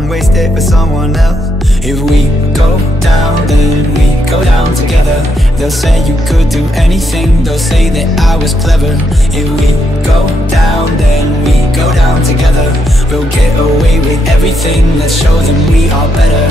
I'm wasted for someone else. If we go down, then we go down together. They'll say you could do anything. They'll say that I was clever. If we go down, then we go down together. We'll get away with everything. Let's show them we are better.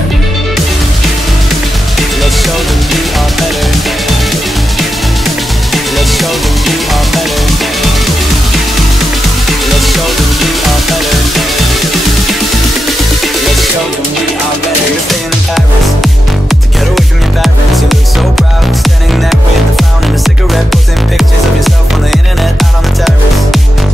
Let's show them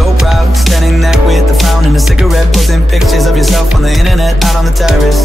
so proud Standing there with the fountain and a cigarette Posting pictures of yourself on the internet Out on the terrace.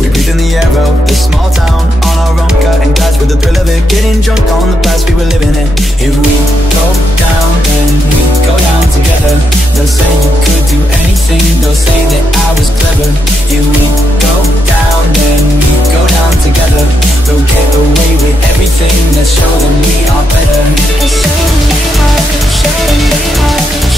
We breathe in the air of this small town On our own, cutting glass with the thrill of it. Getting drunk on the past we were living in. If we go down, then we go down together. They'll say you could do anything. They'll say that I was clever. If we go down, then we go down together. We'll get away